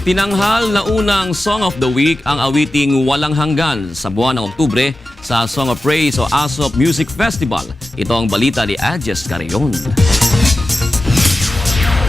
Tinanghal na unang Song of the Week ang awiting Walang Hanggan sa buwan ng Oktubre sa Song of Praise o ASOP Music Festival. Ito ang balita ni Adjes Carrion.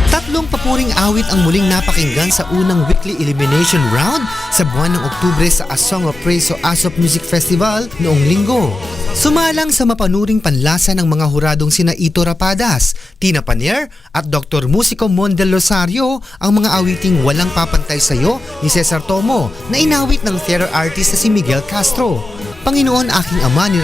Tatlong papuring awit ang muling napakinggan sa unang weekly elimination round sa buwan ng Oktubre sa A Song of Praise o ASOP Music Festival noong linggo. Sumalang sa mapanuring panlasa ng mga huradong sina Ito Rapadas, Tina Panier at Dr. Musico Mondel Rosario ang mga awiting Walang Papantay Sa'yo ni Cesar Tomo na inawit ng theater artist na si Miguel Castro. Panginoon aking ama ni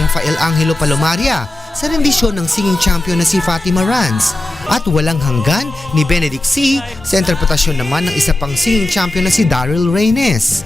Rafael Angelo Palomaria sa rendisyon ng singing champion na si Fatima Ranz at Walang Hanggan ni Benedict C sa interpretasyon naman ng isa pang singing champion na si Daryl Reynes.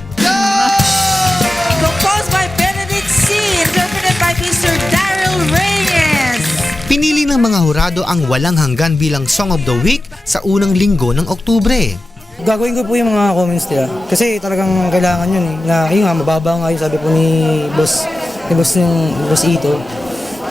Ng mga hurado ang Walang Hanggan bilang Song of the Week sa unang linggo ng Oktubre. Gagawin ko po yung mga comments nila. Kasi talagang kailangan yun eh. Na yun nga, mababa nga yung sabi po ni boss, ni boss yung boss Ito.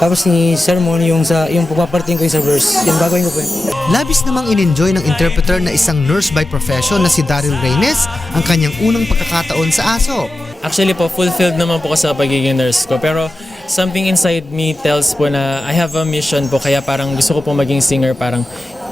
Tapos ni Sermon yung sa yung pagpaparting ko yung sa verse. Yung gagawin ko po yun. Labis namang in-enjoy ng interpreter na isang nurse by profession na si Daryl Reynes ang kanyang unang pagkakataon sa ASO. Actually po, fulfilled naman po ako sa pagiging nurse ko. Pero something inside me tells po na I have a mission po. Kaya parang gusto ko po maging singer. Parang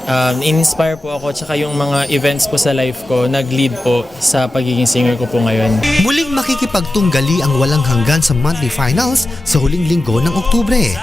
um, in-inspire po ako. Tsaka yung mga events po sa life ko, nag-lead po sa pagiging singer ko po ngayon. Muling makikipagtunggali ang Walang Hanggan sa monthly finals sa huling linggo ng Oktubre.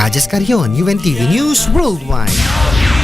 Ajas Carion, UNTV News Worldwide.